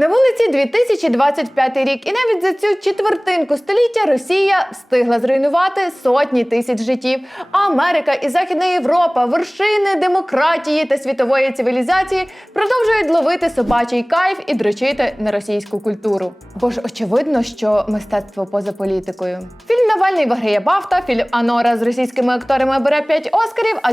На вулиці 2025 рік, і навіть за цю четвертинку століття Росія встигла зруйнувати сотні тисяч життів. Америка і Західна Європа, вершини демократії та світової цивілізації, продовжують ловити собачий кайф і дрочити на російську культуру. Бо ж очевидно, що мистецтво поза політикою. Фільм Навальний виграє Бафта, фільм Анора з російськими акторами бере 5 оскарів, а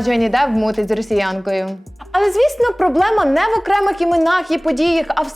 Джонні Депп мутить з росіянкою. Але звісно, проблема не в окремих іменах і подіях, а в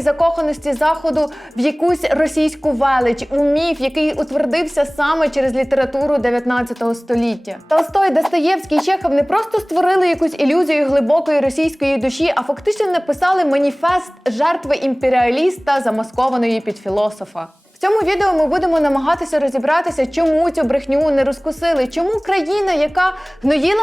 системній закоханості заходу в якусь російську велич, у міф, який утвердився саме через літературу 19 століття. Толстой, Достоєвський і Чехов не просто створили якусь ілюзію глибокої російської душі, а фактично написали маніфест жертви імперіаліста, замаскованої під філософа. Цьому відео ми будемо намагатися розібратися, чому цю брехню не розкусили, чому країна, яка гноїла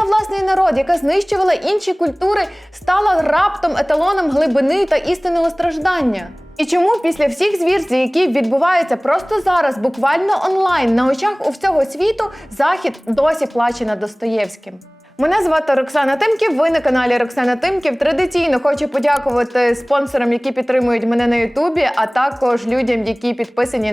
власний народ, яка знищувала інші культури, стала раптом еталоном глибини та істинного страждання. І чому після всіх звірств, які відбуваються просто зараз, буквально онлайн, на очах у всього світу, захід досі плаче над Достоєвським. Мене звати Роксана Тимків. Ви на каналі Роксана Тимків. Традиційно хочу подякувати спонсорам, які підтримують мене на Ютубі, а також людям, які підписані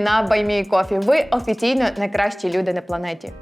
на BuyMeCoffee. Ви офіційно найкращі люди на планеті.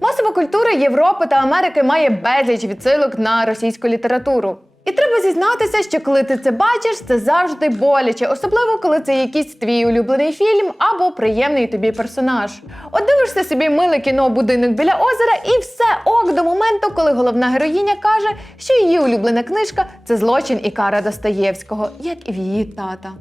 Масова культура Європи та Америки має безліч відсилок на російську літературу. І треба зізнатися, що коли ти це бачиш, це завжди боляче, особливо коли це якийсь твій улюблений фільм або приємний тобі персонаж. От дивишся собі миле кіно будинок біля озера, і все ок до моменту, коли головна героїня каже, що її улюблена книжка це злочин і кара Достоєвського, як і в її тата.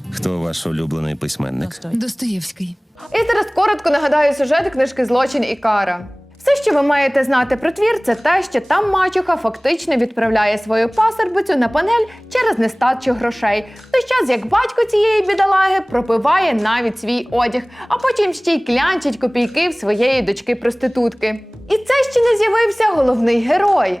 Хто ваш улюблений письменник? Достоєвський. І зараз коротко нагадаю сюжет книжки Злочин і кара. Все, що ви маєте знати про твір, це те, що там мачуха фактично відправляє свою пасербицю на панель через нестачу грошей, в той час як батько цієї бідолаги пропиває навіть свій одяг, а потім ще й клянчить копійки в своєї дочки проститутки. І це ще не з'явився головний герой.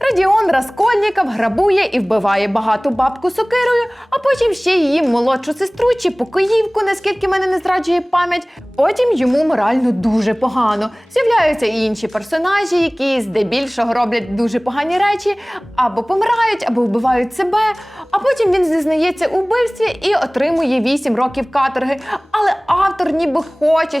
Радіон Раскольніков грабує і вбиває багату бабку сокирою, а потім ще її молодшу сестру чи покоївку, наскільки мене не зраджує пам'ять. Потім йому морально дуже погано. З'являються і інші персонажі, які здебільшого роблять дуже погані речі, або помирають, або вбивають себе. А потім він зізнається у вбивстві і отримує 8 років каторги. Але автор ніби хоче,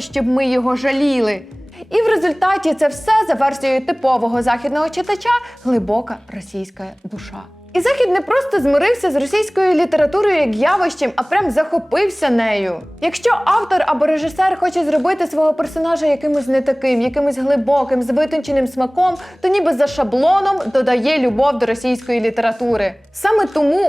щоб ми його жаліли. І в результаті це все за версією типового західного читача глибока російська душа. І захід не просто змирився з російською літературою як явищем, а прям захопився нею. Якщо автор або режисер хоче зробити свого персонажа якимось не таким, якимось глибоким, з витонченим смаком, то ніби за шаблоном додає любов до російської літератури. Саме тому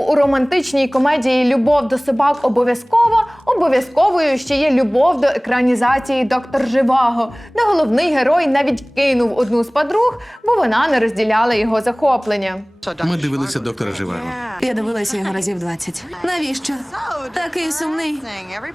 у романтичній комедії Любов до собак обов'язково обов'язковою ще є любов до екранізації Доктор Живаго, де головний герой навіть кинув одну з подруг, бо вона не розділяла його захоплення. Ми дивилися доктора Живаго. Я дивилася його разів 20. Навіщо? Такий сумний.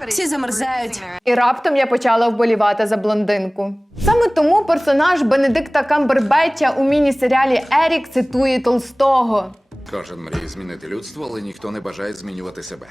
Всі замерзають. І раптом я почала вболівати за блондинку. Саме тому персонаж Бенедикта Камбербеття у міні-серіалі Ерік цитує Толстого. Кожен мріє змінити людство, але ніхто не бажає змінювати себе.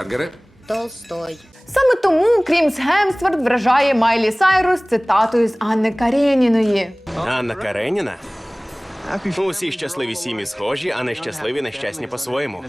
Едгаре? Толстой. Саме тому Крімс Гемсворт вражає Майлі Сайрус цитатою з Анни Кареніної. Анна Кареніна? Усі щасливі сім'ї схожі, а нещасливі нещасні по-своєму.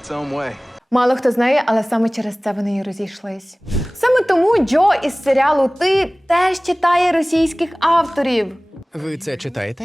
Мало хто знає, але саме через це вони і розійшлись. Саме тому Джо із серіалу Ти теж читає російських авторів. Ви це читаєте?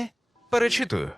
Перечитую.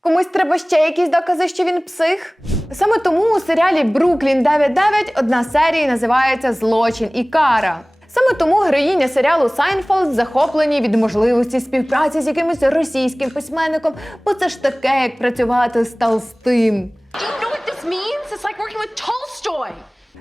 Комусь треба ще якісь докази, що він псих. Саме тому у серіалі Бруклін 99 одна серія називається Злочин і кара. Саме тому героїня серіалу Сайнфелд захоплені від можливості співпраці з якимось російським письменником, бо це ж таке, як працювати з Толстим.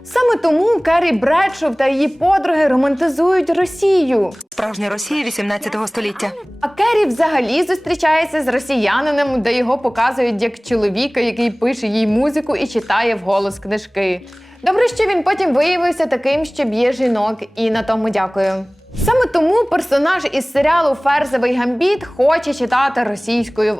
Саме тому Керрі Бредшов та її подруги романтизують Росію. Справжня Росія 18 століття. А Керрі взагалі зустрічається з росіянином, де його показують як чоловіка, який пише їй музику і читає вголос книжки. Добре, що він потім виявився таким, що б'є жінок, і на тому дякую. Саме тому персонаж із серіалу Ферзевий гамбіт хоче читати російською в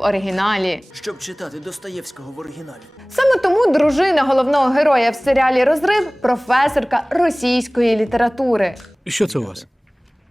оригіналі. щоб читати Достоєвського в оригіналі. Саме тому дружина головного героя в серіалі Розрив професорка російської літератури. Що це у вас?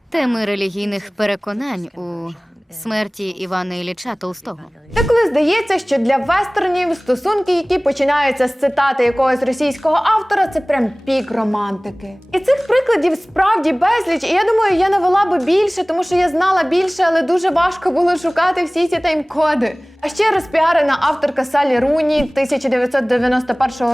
Теми релігійних переконань у смерті Івана Ілліча Толстого. Деколи здається, що для вестернів стосунки, які починаються з цитати якогось російського автора, це прям пік романтики. І цих прикладів справді безліч. І я думаю, я навела би більше, тому що я знала більше, але дуже важко було шукати всі ці тайм-коди. А ще розпіарена авторка Салі Руні 1991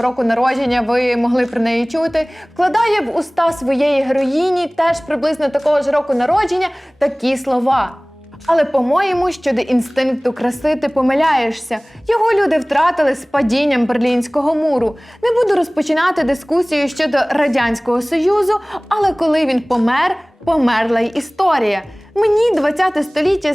року народження. Ви могли про неї чути. Вкладає в уста своєї героїні, теж приблизно такого ж року народження, такі слова. Але, по-моєму, щодо інстинкту краси ти помиляєшся. Його люди втратили з падінням Берлінського муру. Не буду розпочинати дискусію щодо Радянського Союзу, але коли він помер, померла й історія. Мені 20 століття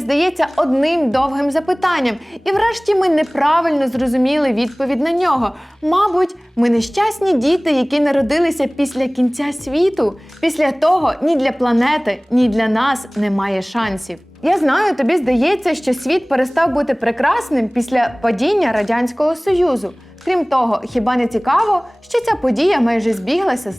здається одним довгим запитанням, і врешті ми неправильно зрозуміли відповідь на нього. Мабуть, ми нещасні діти, які народилися після кінця світу. Після того ні для планети, ні для нас немає шансів. Я знаю, тобі здається, що світ перестав бути прекрасним після падіння Радянського Союзу. Крім того, хіба не цікаво, що ця подія майже збіглася з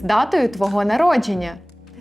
датою твого народження?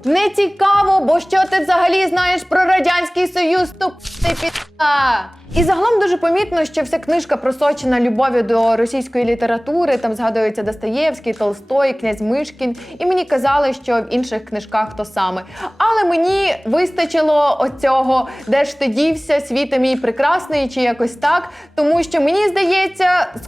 Не цікаво, бо що ти взагалі знаєш про Радянський Союз, Тупи піда! І загалом дуже помітно, що вся книжка просочена любов'ю до російської літератури. Там згадується Достоєвський, Толстой, князь Мишкін. І мені казали, що в інших книжках то саме. Але мені вистачило оцього, де ж ти дівся, світе мій прекрасний, чи якось так. Тому що мені здається з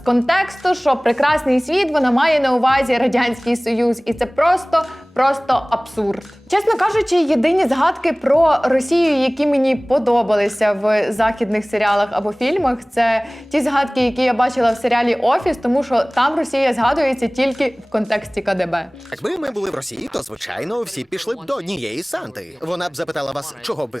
контексту, що прекрасний світ вона має на увазі Радянський Союз, і це просто. Просто абсурд. Чесно кажучи, єдині згадки про Росію, які мені подобалися в західних серіалах або фільмах, це ті згадки, які я бачила в серіалі Офіс, тому що там Росія згадується тільки в контексті КДБ. Якби ми були в Росії, то звичайно всі пішли б до однієї Санти. Вона б запитала вас, чого б ви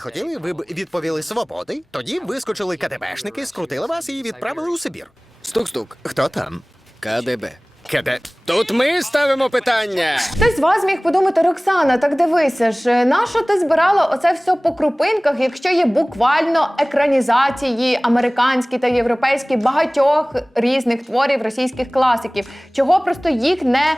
хотіли, ви б відповіли свободи. Тоді вискочили КДБшники, скрутили вас і відправили у Сибір. Стук-стук. Хто там? КДБ. КД. Тут ми ставимо питання. Хтось з вас міг подумати, Роксана, так дивися ж, нащо ти збирала оце все по крупинках, якщо є буквально екранізації американські та європейські багатьох різних творів російських класиків? Чого просто їх не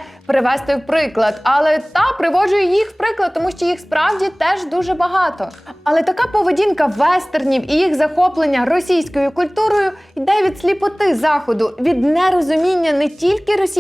привести в приклад? Але та приводжу їх в приклад, тому що їх справді теж дуже багато. Але така поведінка вестернів і їх захоплення російською культурою йде від сліпоти заходу, від нерозуміння не тільки російської,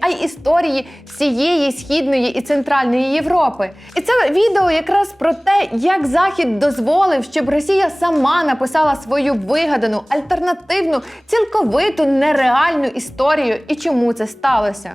а й історії всієї східної і центральної Європи. І це відео якраз про те, як Захід дозволив, щоб Росія сама написала свою вигадану, альтернативну, цілковиту нереальну історію і чому це сталося.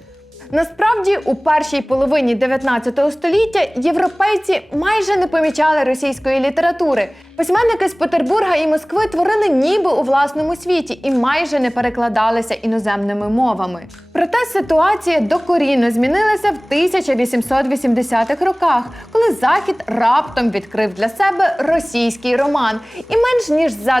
Насправді, у першій половині 19 століття європейці майже не помічали російської літератури. Письменники з Петербурга і Москви творили ніби у власному світі і майже не перекладалися іноземними мовами. Проте ситуація докорінно змінилася в 1880-х роках, коли Захід раптом відкрив для себе російський роман, і менш ніж за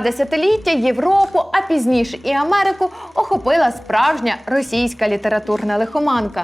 десятиліття Європу, а пізніше і Америку охопила справжня російська літературна лихоманка.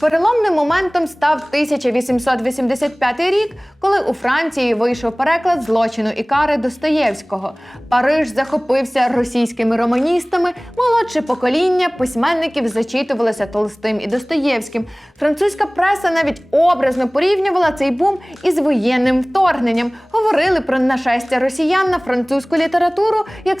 Переломним моментом став 1885 рік, коли у Франції вийшов переклад злочину і кари Достоєвського. Париж захопився російськими романістами. Молодше покоління письменників зачитувалося Толстим і Достоєвським. Французька преса навіть образно порівнювала цей бум із воєнним вторгненням. Говорили про нашестя росіян на французьку літературу як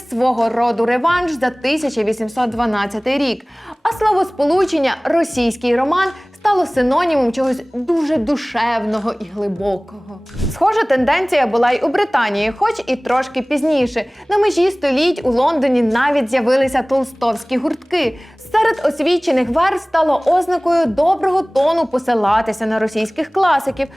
свого роду реванш за 1812 рік. А словосполучення російський роман стало синонімом чогось дуже душевного і глибокого. Схожа тенденція була й у Британії, хоч і трошки пізніше. На межі століть у Лондоні навіть з'явилися толстовські гуртки. Серед освічених верств стало ознакою доброго тону посилатися на російських класиків.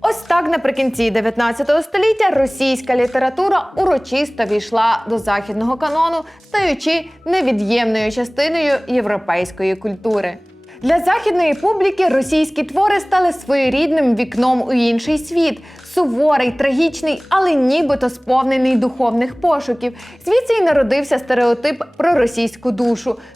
Ось так наприкінці 19 століття російська література урочисто війшла до західного канону, стаючи невід'ємною частиною європейської культури. Для західної публіки російські твори стали своєрідним вікном у інший світ. Суворий, трагічний, але нібито сповнений духовних пошуків. Звідси й народився стереотип про російську душу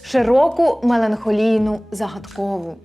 широку, меланхолійну, загадкову.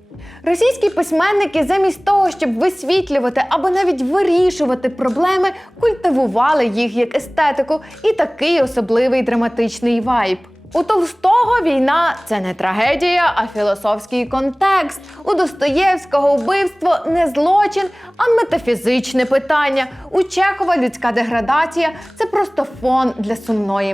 Російські письменники, замість того, щоб висвітлювати або навіть вирішувати проблеми, культивували їх як естетику і такий особливий драматичний вайб. У Толстого війна це не трагедія, а філософський контекст. У Достоєвського вбивство не злочин, а метафізичне питання. У Чехова людська деградація це просто фон для сумної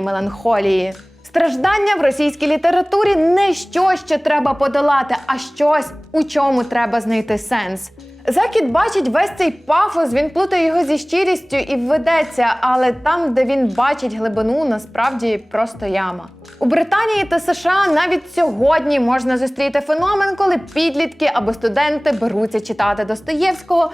меланхолії. Страждання в російській літературі не щось, що треба подолати, а щось, у чому треба знайти сенс. Захід бачить весь цей пафос, він плутає його зі щирістю і введеться, але там, де він бачить глибину, насправді просто яма. У Британії та США навіть сьогодні можна зустріти феномен, коли підлітки або студенти беруться читати Достоєвського,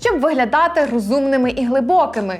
щоб виглядати розумними і глибокими.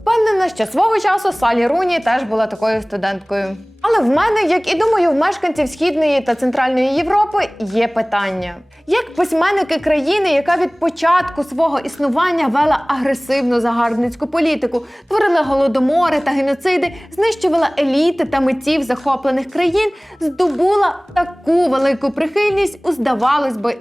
Впевнена, що свого часу Салі Руні теж була такою студенткою. Але в мене, як і думаю, в мешканців Східної та Центральної Європи є питання. Як письменники країни, яка від початку свого існування вела агресивну загарбницьку політику, творила голодомори та геноциди, знищувала еліти та митців захоплених країн, здобула таку велику прихильність у, здавалось би,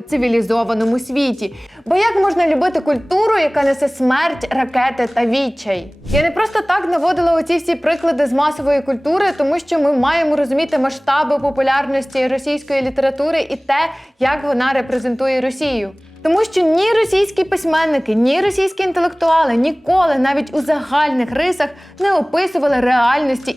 цивілізованому світі. Бо як можна любити культуру, яка несе смерть, ракети та відчай? Я не просто так наводила оці всі приклади з масової культури, тому що ми маємо розуміти масштаби популярності російської літератури і те, як вона репрезентує Росію. Тому що ні російські письменники, ні російські інтелектуали ніколи навіть у загальних рисах не описували реальності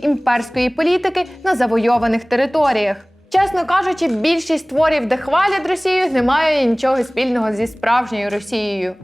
імперської політики на завойованих територіях. Чесно кажучи, більшість творів, де хвалять Росію, не має нічого спільного зі справжньою Росією.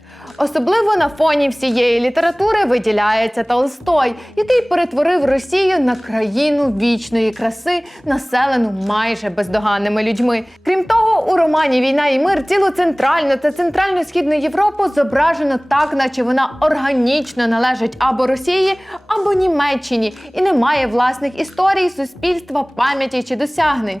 Особливо на фоні всієї літератури виділяється Толстой, який перетворив Росію на країну вічної краси, населену майже бездоганними людьми. Крім того, у романі Війна і мир цілу центральну та центрально-східну Європу зображено так, наче вона органічно належить або Росії, або Німеччині, і не має власних історій, суспільства, пам'яті чи досягнень.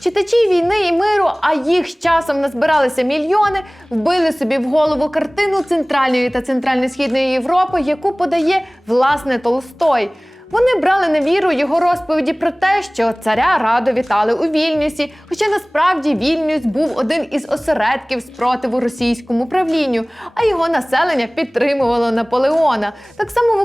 Читачі війни і миру, а їх часом назбиралися мільйони, вбили собі в голову картину центральної та центрально-східної Європи, яку подає власне Толстой. Вони брали на віру його розповіді про те, що царя радо вітали у Вільнюсі, хоча насправді Вільнюс був один із осередків спротиву російському правлінню, а його населення підтримувало Наполеона. Так само в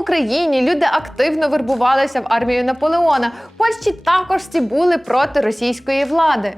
Україні люди активно вербувалися в армію Наполеона. В Польщі також всі були проти російської влади.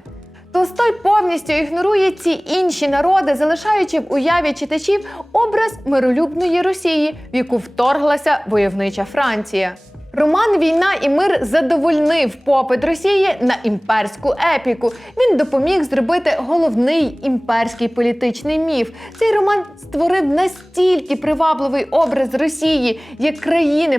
Толстой повністю ігнорує ці інші народи, залишаючи в уяві читачів образ миролюбної Росії, в яку вторглася войовнича Франція. Роман Війна і мир задовольнив попит Росії на імперську епіку. Він допоміг зробити головний імперський політичний міф. Цей роман створив настільки привабливий образ Росії як країни,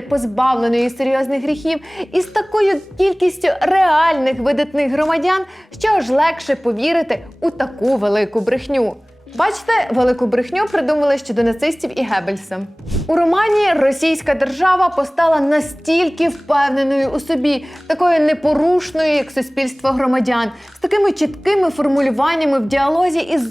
позбавленої серйозних гріхів, і з такою кількістю реальних видатних громадян, що аж легше повірити у таку велику брехню. Бачите, велику брехню придумали щодо нацистів і Геббельса. У романі російська держава постала настільки впевненою у собі, такою непорушною, як суспільство громадян, з такими чіткими формулюваннями в діалозі із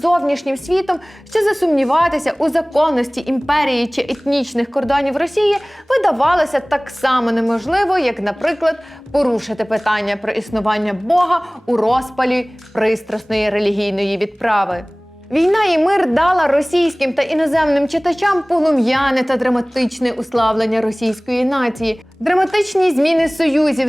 зовнішнім світом, що засумніватися у законності імперії чи етнічних кордонів Росії видавалося так само неможливо, як, наприклад, порушити питання про існування Бога у розпалі пристрасної релігійної відправи. Війна і мир дала російським та іноземним читачам полум'яне та драматичне уславлення російської нації, драматичні зміни союзів,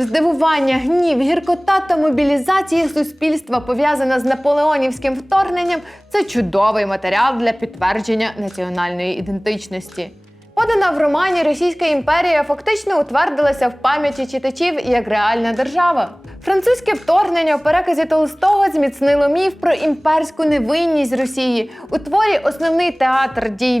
здивування, гнів, гіркота та мобілізація суспільства, пов'язана з наполеонівським вторгненням, це чудовий матеріал для підтвердження національної ідентичності. Подана в романі Російська імперія фактично утвердилася в пам'яті читачів як реальна держава. Французьке вторгнення в переказі Толстого зміцнило міф про імперську невинність Росії. У творі основний театр дій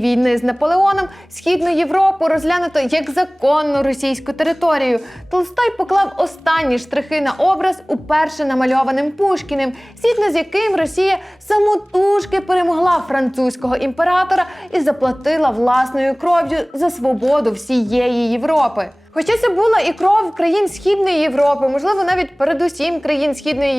війни з Наполеоном Східну Європу розглянуто як законну російську територію. Толстой поклав останні штрихи на образ, уперше намальованим Пушкіним, згідно з яким Росія самотужки перемогла французького імператора і заплатила власною кров'ю за свободу всієї Європи. Хоча це була і кров країн Східної Європи, можливо, навіть передусім країн Східної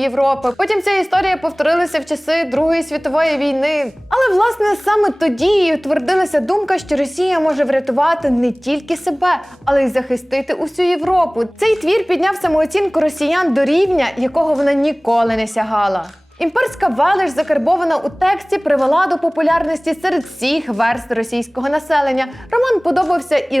Європи. Потім ця історія повторилася в часи Другої світової війни. Але власне саме тоді і утвердилася думка, що Росія може врятувати не тільки себе, але й захистити усю Європу. Цей твір підняв самооцінку росіян до рівня, якого вона ніколи не сягала. Імперська велич, закарбована у тексті, привела до популярності серед всіх верст російського населення. Роман подобався і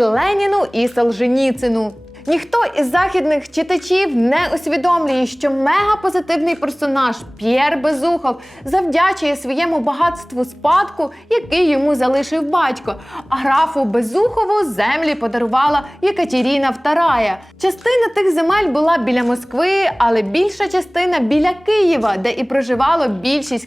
Леніну, і Солженіцину. Ніхто із західних читачів не усвідомлює, що мегапозитивний персонаж П'єр Безухов завдячує своєму багатству спадку, який йому залишив батько. А графу Безухову землі подарувала Єкатеріна II. Частина тих земель була біля Москви, але більша частина біля Києва, де і проживало більшість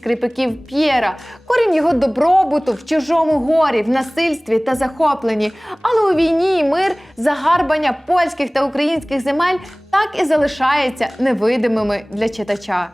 кріпаків П'єра. Корінь його добробуту в чужому горі, в насильстві та захопленні. Але у війні і мир загарбання польських та українських земель так і залишається невидимими для читача.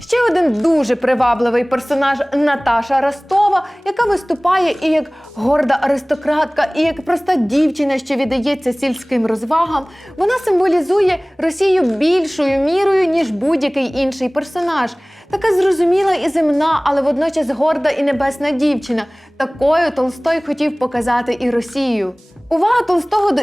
Ще один дуже привабливий персонаж Наташа Ростова, яка виступає і як горда аристократка, і як проста дівчина, що віддається сільським розвагам. Вона символізує Росію більшою мірою, ніж будь-який інший персонаж. Така зрозуміла і земна, але водночас горда і небесна дівчина. Такою Толстой хотів показати і Росію. Увага Толстого до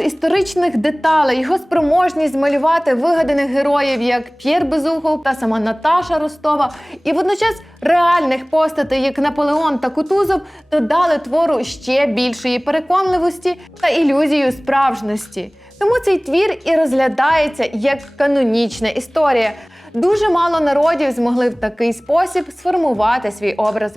історичних деталей, його спроможність змалювати вигаданих героїв, як П'єр Безухов та сама Наташа Ростова, і водночас реальних постатей, як Наполеон та Кутузов, додали твору ще більшої переконливості та ілюзію справжності. Тому цей твір і розглядається як канонічна історія. Дуже мало народів змогли в такий спосіб сформувати свій образ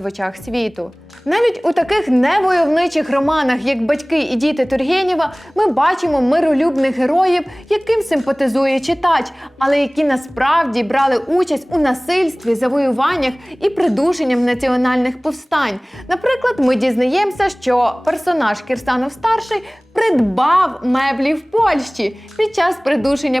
в очах світу. Навіть у таких невойовничих романах, як Батьки і діти Тургенєва, ми бачимо миролюбних героїв, яким симпатизує читач, але які насправді брали участь у насильстві, завоюваннях і придушенням національних повстань. Наприклад, ми дізнаємося, що персонаж Кірсанов старший придбав меблі в Польщі під час придушення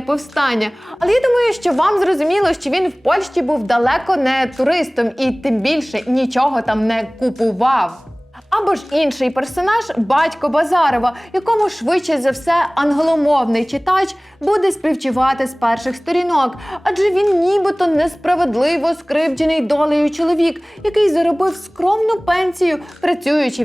повстання. Але я думаю, що вам зрозуміло, що він в Польщі був далеко не туристом і тим більше нічого там не купував. Або ж інший персонаж батько Базарова, якому швидше за все англомовний читач буде співчувати з перших сторінок, адже він нібито несправедливо скривджений долею чоловік, який заробив скромну пенсію, працюючи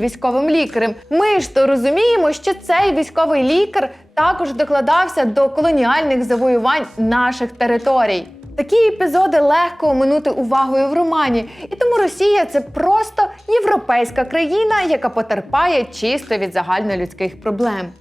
військовим лікарем. Ми ж то розуміємо, що цей військовий лікар також докладався до колоніальних завоювань наших територій. Такі епізоди легко оминути увагою в романі, і тому Росія це просто європейська країна, яка потерпає чисто від загальнолюдських проблем.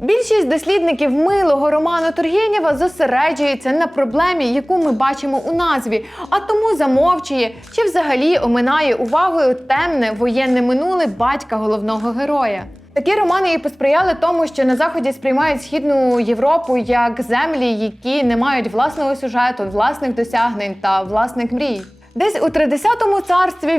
Більшість дослідників милого роману Тургенєва зосереджується на проблемі, яку ми бачимо у назві, а тому замовчує чи взагалі оминає увагою темне воєнне минуле батька головного героя. Такі романи і посприяли тому, що на заході сприймають східну Європу як землі, які не мають власного сюжету, власних досягнень та власних мрій. Десь у тридесятому царстві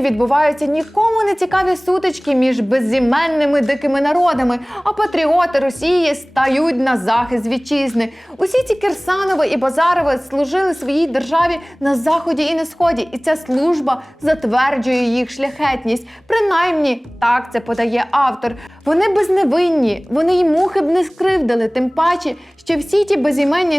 відбуваються нікому не цікаві сутички між безіменними дикими народами, а патріоти Росії стають на захист вітчизни. Усі ці Кирсанови і Базарови служили своїй державі на заході і на сході, і ця служба затверджує їх шляхетність. Принаймні, так це подає автор. Вони безневинні, вони й мухи б не скривдили, тим паче, що всі ті безіменні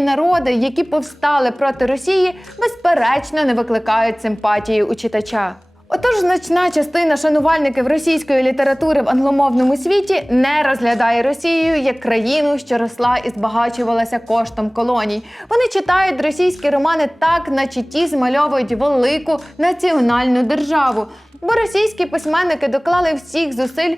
народи, які повстали проти Росії, безперечно не викликають симпатії у читача. Отож, значна частина шанувальників російської літератури в англомовному світі не розглядає Росію як країну, що росла і збагачувалася коштом колоній. Вони читають російські романи так, наче ті змальовують велику національну державу. Бо російські письменники доклали всіх зусиль,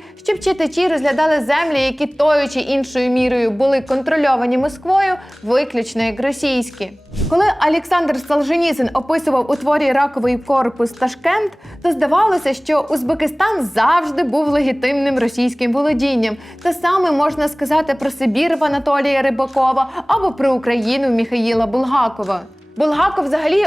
щоб читачі розглядали землі, які тою чи іншою мірою були контрольовані Москвою, виключно як російські. Коли Олександр Солженіцин описував у творі Раковий корпус Ташкент, то здавалося, що Узбекистан завжди був легітимним російським володінням. Те саме можна сказати про Сибір в Анатолія Рибакова або про Україну Міхаїла Булгакова. Булгаков взагалі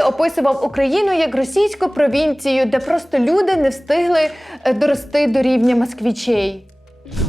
описував Україну як російську провінцію, де просто люди не встигли е, дорости до рівня москвічей.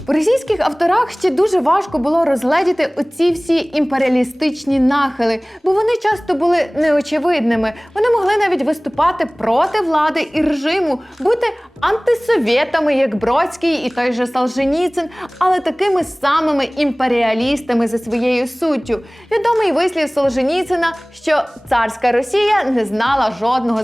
У російських авторах ще дуже важко було розгледіти оці всі імперіалістичні нахили, бо вони часто були неочевидними. Вони могли навіть виступати проти влади і режиму, бути антисовєтами, як Бродський і той же Солженіцин, але такими самими імперіалістами за своєю суттю. Відомий вислів Солженіцина, що царська Росія не знала жодного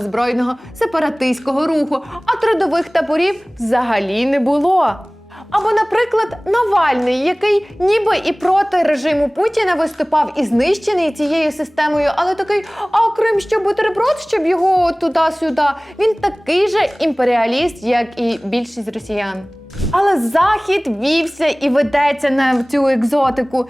збройного сепаратистського руху, а трудових таборів взагалі не було. Або, наприклад, Навальний, який ніби і проти режиму Путіна виступав і знищений цією системою, але такий, а Крим що бутерброд, щоб його туди-сюди. Він такий же імперіаліст, як і більшість росіян. Але захід вівся і ведеться на цю екзотику.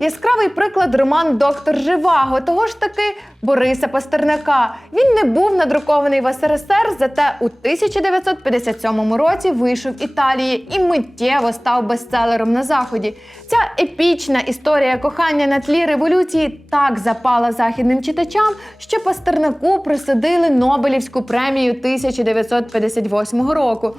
Яскравий приклад роман Доктор Живаго, того ж таки Бориса Пастернака. Він не був надрукований в СРСР, зате у 1957 році вийшов в Італії і миттєво став бестселером на заході. Ця епічна історія кохання на тлі революції так запала західним читачам, що Пастернаку присудили Нобелівську премію 1958 року.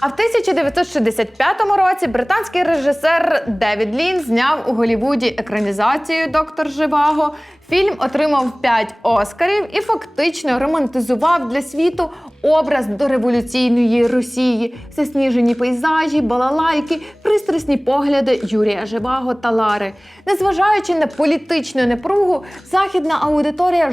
А в 1965 році британський режисер Девід Лін зняв у Голлівуді екранізацію Доктор Живаго. Фільм отримав 5 Оскарів і фактично романтизував для світу образ дореволюційної Росії, засніжені пейзажі, балалайки, пристрасні погляди Юрія Живаго та Лари. Незважаючи на політичну непругу, західна аудиторія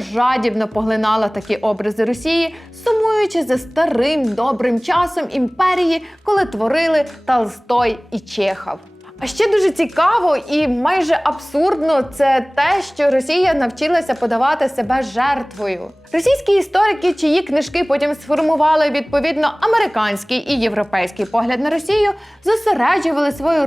жадібно поглинала такі образи Росії, сумуючи за старим добрим часом імперії, коли творили Толстой і Чехов. А ще дуже цікаво і майже абсурдно це те, що Росія навчилася подавати себе жертвою. Російські історики, чиї книжки потім сформували відповідно американський і європейський погляд на Росію, зосереджували свою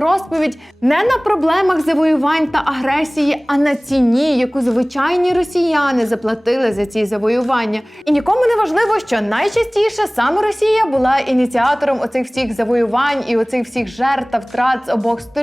розповідь не на проблемах завоювань та агресії, а на ціні, яку звичайні росіяни заплатили за ці завоювання. І нікому не важливо, що найчастіше саме Росія була ініціатором оцих всіх завоювань і оцих всіх жертв та втрат з обох сторін.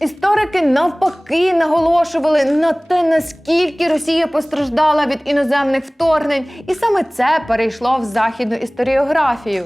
Історики навпаки наголошували на те, наскільки Росія постраждала від іноземних вторгнень, і саме це перейшло в західну історіографію.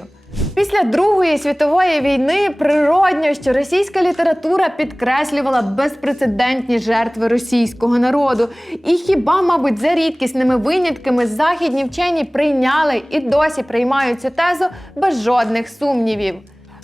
Після Другої світової війни природньо, що російська література підкреслювала безпрецедентні жертви російського народу. І хіба, мабуть, за рідкісними винятками західні вчені прийняли і досі приймають цю тезу без жодних сумнівів.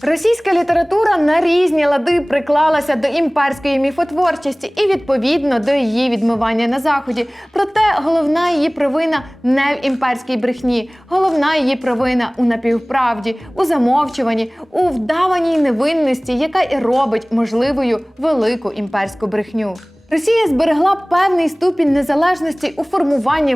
Російська література на різні лади приклалася до імперської міфотворчості і відповідно до її відмивання на заході. Проте головна її провина не в імперській брехні, головна її провина у напівправді, у замовчуванні, у вдаваній невинності, яка і робить можливою велику імперську брехню. Росія зберегла певний ступінь незалежності у формуванні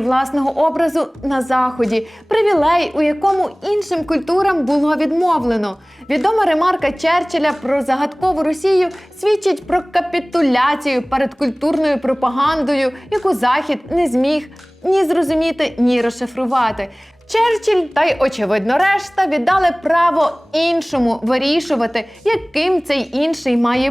власного образу на заході, привілей, у якому іншим культурам було відмовлено. Відома ремарка Черчилля про загадкову Росію свідчить про капітуляцію перед культурною пропагандою, яку Захід не зміг ні зрозуміти, ні розшифрувати. Черчилль та й очевидно решта віддали право іншому вирішувати, яким цей інший має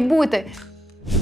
бути.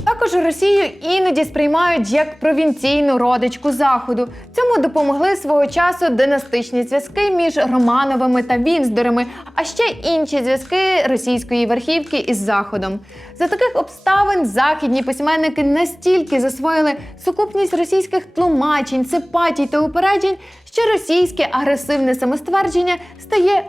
Також Росію іноді сприймають як провінційну родичку заходу. Цьому допомогли свого часу династичні зв'язки між Романовими та Вінздорами, а ще інші зв'язки російської верхівки із заходом. За таких обставин західні письменники настільки засвоїли сукупність російських тлумачень, сипатій та упереджень, що російське агресивне самоствердження стає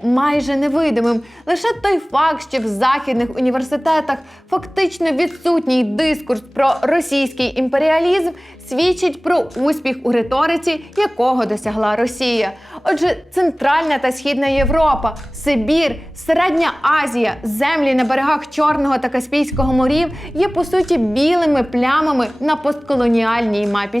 майже невидимим. Лише той факт, що в західних університетах фактично відсутній дискурс про російський імперіалізм, свідчить про успіх у риториці, якого досягла Росія. Отже, Центральна та Східна Європа, Сибір, Середня Азія, землі на берегах Чорного та Каспійського морів є по суті білими плямами на постколоніальній мапі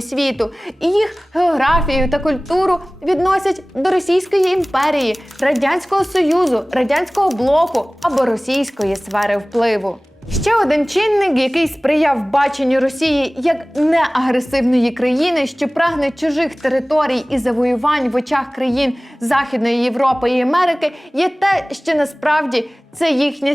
світу, і їх географію та культуру відносять до Російської імперії, Радянського Союзу, Радянського блоку або російської сфери впливу. Ще один чинник, який сприяв баченню Росії як неагресивної країни, що прагне чужих територій і завоювань в очах країн Західної Європи і Америки, є те, що насправді це їхня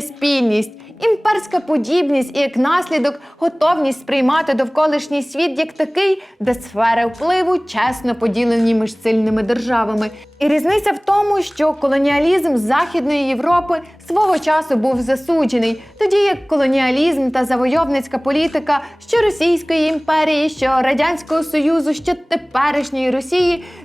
спільність. Імперська подібність і як наслідок готовність сприймати довколишній світ як такий, де сфери впливу чесно поділені між сильними державами. І різниця в тому, що колоніалізм Західної Європи свого часу був засуджений, тоді як колоніалізм та завойовницька політика що Російської імперії, що Радянського Союзу, що теперішньої Росії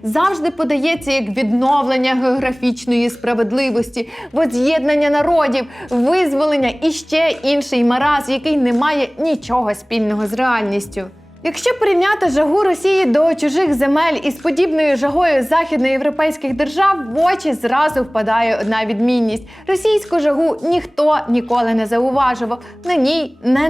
завжди подається як відновлення географічної справедливості, воз'єднання народів, визволення і ще інший мараз, який не має нічого спільного з реальністю. Якщо порівняти жагу Росії до чужих земель із подібною жагою західноєвропейських держав, в очі зразу впадає одна відмінність: російську жагу ніхто ніколи не зауважував, на ній не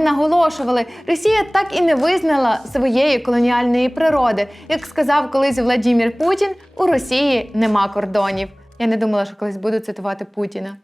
наголошували. Росія так і не визнала своєї колоніальної природи. Як сказав колись Владімір Путін, у Росії нема кордонів. Я не думала, що колись буду цитувати Путіна.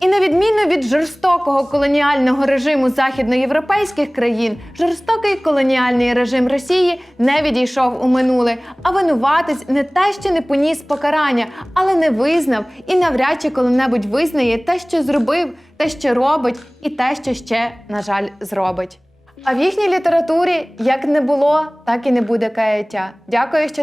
І на відміну від жорстокого колоніального режиму західноєвропейських країн, жорстокий колоніальний режим Росії не відійшов у минуле, а винуватець не те, що не поніс покарання, але не визнав і навряд чи коли-небудь визнає те, що зробив, те, що робить, і те, що ще, на жаль, зробить. А в їхній літературі як не було, так і не буде каяття. Дякую, що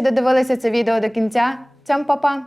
додивилися це відео до кінця. Цям па-па!